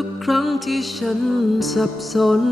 ทุกครั้งที่ฉันสับสน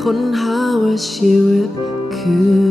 ค้นหาว่าชีวิตคือ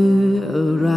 อะไร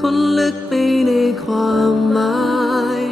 คนลึกไปในความหมาย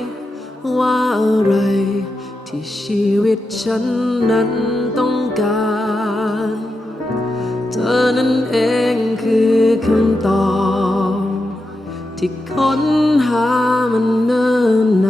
ว่าอะไร ที่ชีวิตฉันนั้นต้องการ เธอนั้นเองคือคำตอบที่ค้นหามันเนิ่นน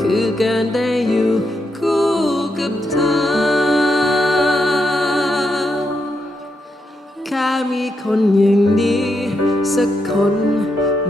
คือการได้อยู่คู่กับเธอ แค่มีคนอย่างนี้ สักคน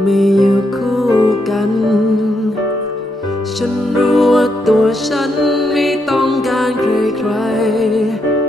ไม่อยู่คู่กัน ฉันรู้ว่าตัวฉันไม่ต้องการใคร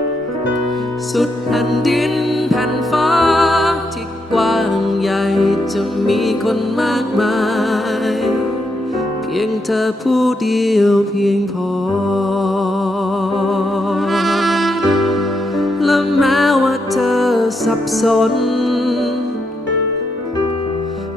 ๆสุดแผ่นดินแผ่นฟ้าที่กว้างใหญ่จะมีคนมากมาย พียงเธอผู้เดียวเพียงพอ และแม้ว่าเธอสับสน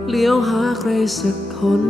เลี้ยวหาใครสักคน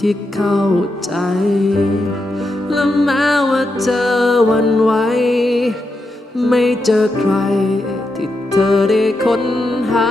ที่เข้าใจ และแม้ว่าเธอวันไหวไม่เจอใครที่เธอได้ค้นหา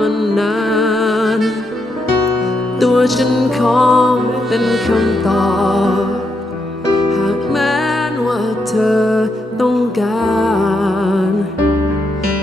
มันนาน ตัวฉันขอเป็นคำตอบหากแม้นว่าเธอต้องการ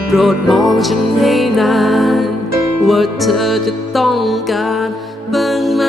โปรดมองฉันให้นาน ว่าเธอจะต้องการบ้างไหม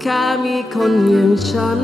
แค่มีคนอย่างฉัน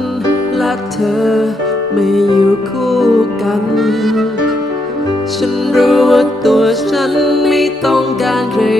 และเธอไม่อยู่คู่กัน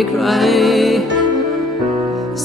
ใคร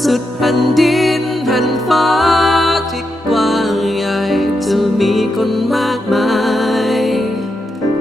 สุดแผ่นดินแผ่นฟ้าที่กว้างใหญ่จะมีคนมากมาย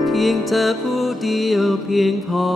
เพียงเธอผู้เดียวเพียงพอ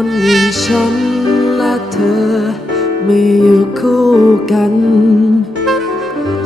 คนอย่างฉันและเธอไม่อยู่คู่กัน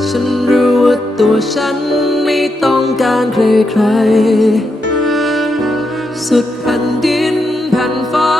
ฉันรู้ว่าตัวฉันไม่ต้องการใครๆสุดแผ่นดินแผ่นฟ้า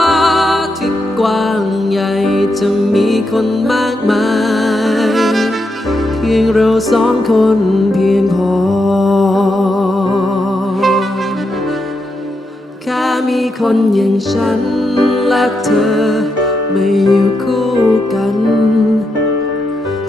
ที่กว้างใหญ่จะมีคนมากมาย เพียงเราสองคนเพียงพอ มีคนอย่างฉัน และเธอไม่อยู่คู่กัน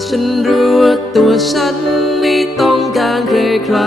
ฉันรู้ว่าตัวฉันไม่ต้องการใคร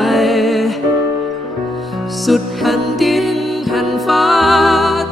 ๆสุดแผ่นดินแผ่นฟ้า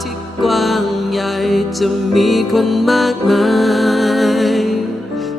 ที่กว้างใหญ่จะมีคนมากมาย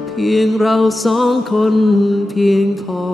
เพียงเราสองคนเพียงพอ